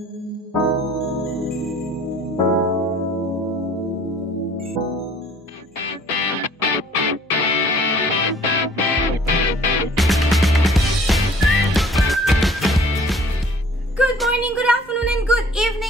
Alzheimer's,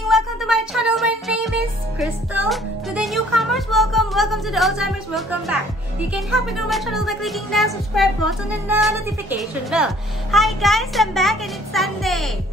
welcome to my channel. My name is Christel. To the newcomers, welcome. Welcome to the old timers, welcome back. You can help me grow my channel by clicking the subscribe button and the notification bell. Hi guys, I'm back and it's Sunday.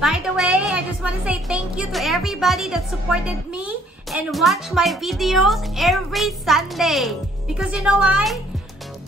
By the way, I just want to say thank you to everybody that supported me and watch my videos every Sunday. Because you know why?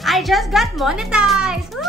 I just got monetized. Woo!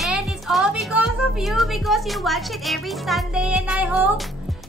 And it's all because of you, because you watch it every Sunday and I hope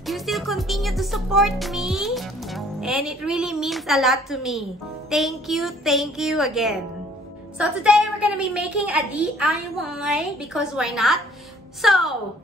you still continue to support me. And it really means a lot to me. Thank you, thank you again. So today we're gonna be making a DIY because why not? So,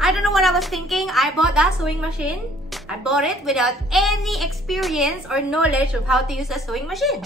I don't know what I was thinking. I bought that sewing machine. I bought it without any experience or knowledge of how to use a sewing machine.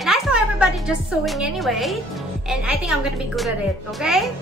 And I saw everybody just sewing anyway. And I think I'm gonna be good at it, okay?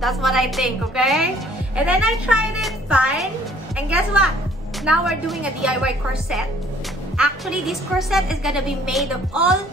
That's what I think, okay? And then I tried it, fine. And guess what? Now we're doing a DIY corset. Actually, this corset is gonna be made of all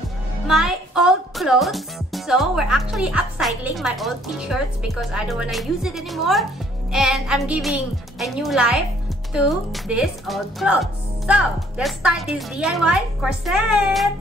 my old clothes. So we're actually upcycling my old t-shirts because I don't wanna use it anymore. And I'm giving a new life to these old clothes. So, let's start this DIY corset.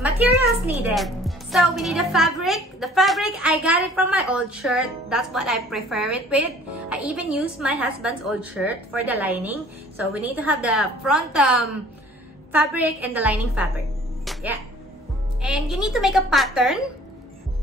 Materials needed. So, we need a fabric. The fabric, I got it from my old shirt. That's what I prefer it with. I even use my husband's old shirt for the lining. So, we need to have the front um, fabric and the lining fabric. Yeah. And you need to make a pattern.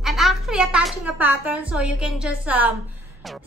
I'm actually attaching a pattern so you can just um,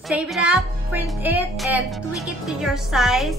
save it up, print it, and tweak it to your size.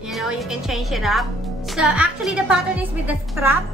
You know, you can change it up. So actually the pattern is with the strap.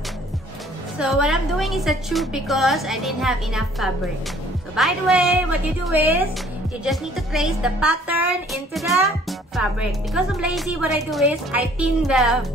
So what I'm doing is a tube because I didn't have enough fabric. So by the way, what you do is, you just need to place the pattern into the fabric. Because I'm lazy, what I do is, I pin the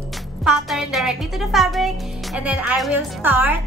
pattern directly to the fabric and then I will start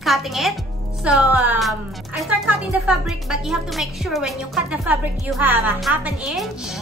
cutting it so um, I start cutting the fabric, but you have to make sure when you cut the fabric, you have a half an inch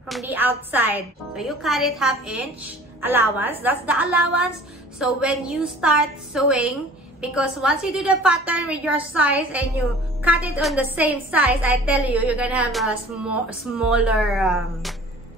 from the outside. So you cut it half inch allowance. That's the allowance. So when you start sewing, because once you do the pattern with your size and you cut it on the same size, I tell you, you're gonna have a small, smaller um,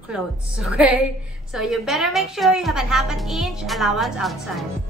clothes, okay? So you better make sure you have a half an inch allowance outside.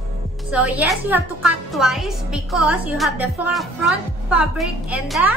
So yes, you have to cut twice because you have the front fabric and the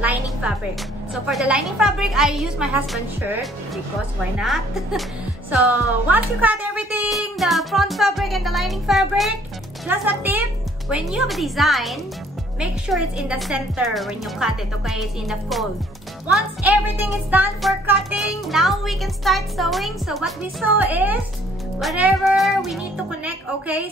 lining fabric. So for the lining fabric, I use my husband's shirt because why not? so once you cut everything, the front fabric and the lining fabric, just a tip, when you have a design, make sure it's in the center when you cut it, okay? It's in the fold. Once everything is done for cutting, now we can start sewing. So what we sew is whatever we need to connect, okay?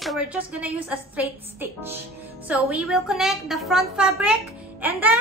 So we're just gonna use a straight stitch. So we will connect the front fabric and the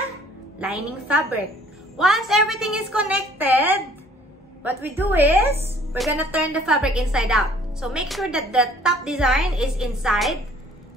lining fabric. Once everything is connected, what we do is, we're gonna turn the fabric inside out. So make sure that the top design is inside,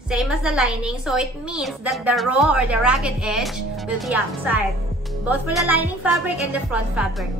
same as the lining. So it means that the raw or the ragged edge will be outside. Both for the lining fabric and the front fabric.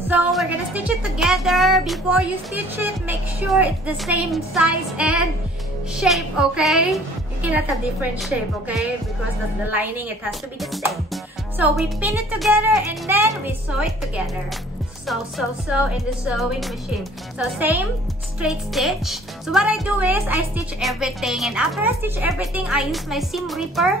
So we're gonna stitch it together. Before you stitch it, make sure it's the same size and shape, okay? You cannot have a different shape, okay? Because of the lining, it has to be the same. So we pin it together and then we sew it together. Sew, sew, sew in the sewing machine. So same straight stitch. So what I do is I stitch everything and after I stitch everything, I use my seam ripper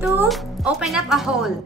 to open up a hole.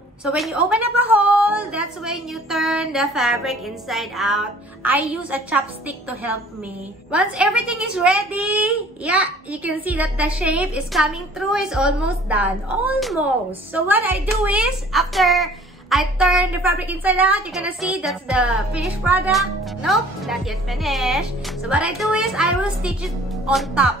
So when you open up a hole, that's when you turn the fabric inside out. I use a chopstick to help me. Once everything is ready, yeah, you can see that the shape is coming through. It's almost done. Almost. So what I do is, after I turn the fabric inside out, you're gonna see that's the finished product. Nope, not yet finished. So what I do is, I will stitch it on top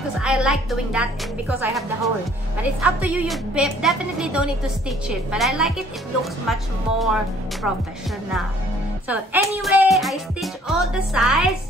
because I like doing that and because I have the hole. But it's up to you. You definitely don't need to stitch it. But I like it. It looks much more professional. So anyway, I stitch all the sides.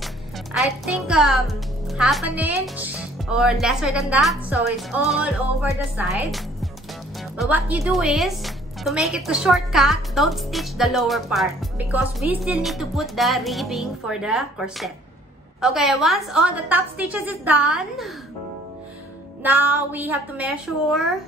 I think um, half an inch or lesser than that. So it's all over the side. But what you do is, to make it a shortcut, don't stitch the lower part because we still need to put the ribbing for the corset. Okay, once all the top stitches is done, now we have to measure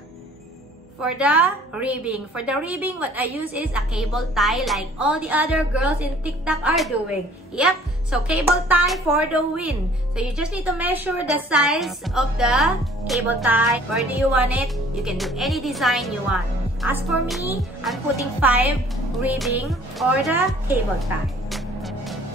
for the ribbing. For the ribbing, what I use is a cable tie like all the other girls in TikTok are doing. Yep, so cable tie for the win. So you just need to measure the size of the cable tie. Where do you want it? You can do any design you want. As for me, I'm putting 5 ribbing for the cable tie.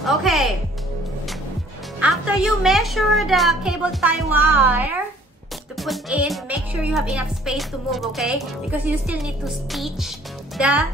Okay. After you measure the cable tie wire, to put in, make sure you have enough space to move, okay? Because you still need to stitch the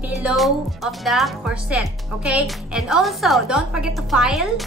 below of the corset, okay? And also, don't forget to file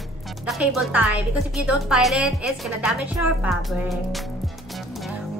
the cable tie because if you don't file it, it's gonna damage your fabric.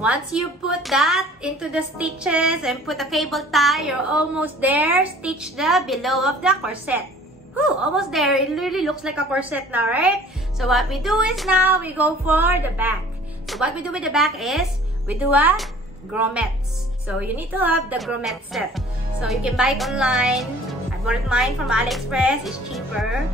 Once you put that into the stitches and put the cable tie, you're almost there. Stitch the below of the corset. Whew, almost there. It literally looks like a corset now, right? So what we do is now we go for the back. So what we do with the back is, we do a grommets. So you need to have the grommet set. So you can buy it online. I bought mine from AliExpress. It's cheaper.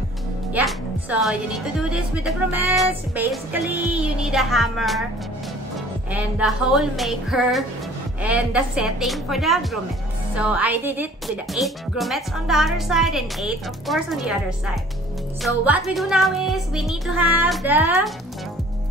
Yeah, so you need to do this with the grommets. Basically, you need a hammer and the hole maker and the setting for the grommets. So I did it with 8 grommets on the other side and 8 of course on the other side. So what we do now is we need to have the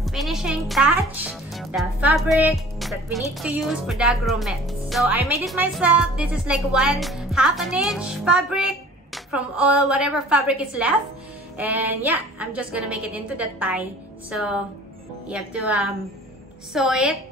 finishing touch, the fabric that we need to use for the grommets. So I made it myself. This is like one half an inch fabric from all whatever fabric is left. And yeah, I'm just gonna make it into the tie. So you have to um, sew it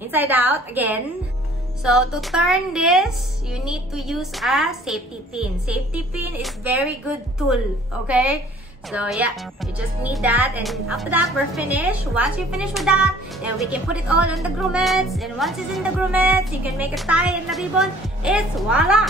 inside out again. So to turn this, you need to use a safety pin. Safety pin is very good tool, okay? So yeah, you just need that and after that we're finished. Once you finish with that, then we can put it all on the grommets and once it's in the grommets, you can make a tie and a ribbon. It's voila!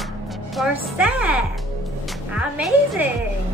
For Corset! Amazing!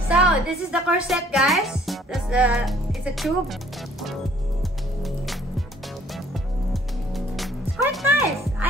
So this is the corset guys. That's the, it's a tube.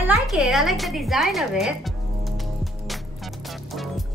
I like it. I like the design of it.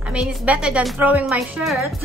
I mean, it's better than throwing my shirt.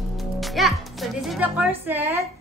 yeah, so this is the corset.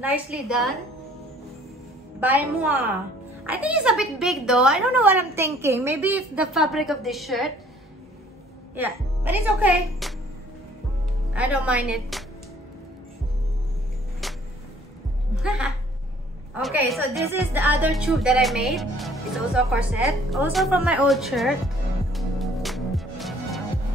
Nicely done. By moi. I think it's a bit big though. I don't know what I'm thinking. Maybe it's the fabric of this shirt. Yeah, but it's okay. I don't mind it. okay, so this is the other tube that I made. It's also a corset. Also from my old shirt.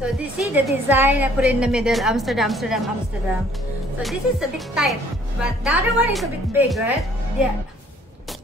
So this see the design, I put in the middle, Amsterdam, Amsterdam, Amsterdam. So this is a bit tight, but the other one is a bit big, right? Yeah.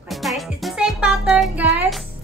Quite nice. It's the same pattern, guys.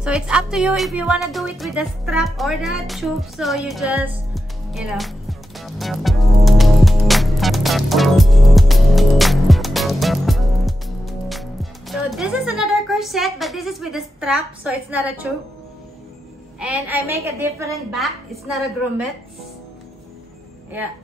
So it's up to you if you want to do it with the strap or the tube. So you just, you know. This is with the strap, so it's not a tube. And I make a different back. It's not a grommet. Yeah.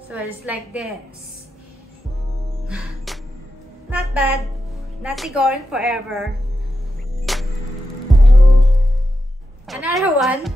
So it's like this. not bad. Not going forever. Another one.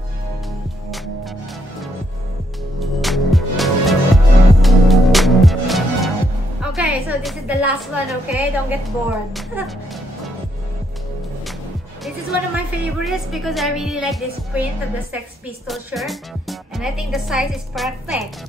Okay, so this is the last one, okay? Don't get bored. This is one of my favorites because I really like this print of the Sex Pistol shirt. And I think the size is perfect.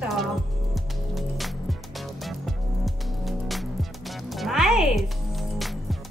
Nice!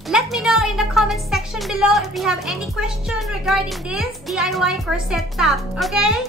Let me know in the comment section below if you have any question regarding this DIY corset top, okay?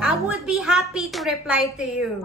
I would be happy to reply to you.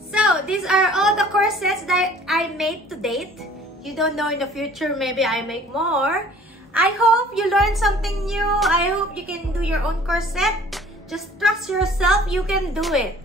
So, these are all the corsets that I made to date. You don't know in the future, maybe I make more. I hope you learned something new. I hope you can do your own corset. Just trust yourself, you can do it.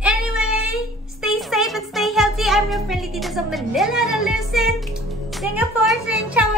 Anyway, stay safe and stay healthy. I'm your friendly Tita from Manila that lives in Singapore. Saying ciao,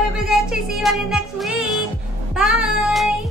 See you again next week. Bye!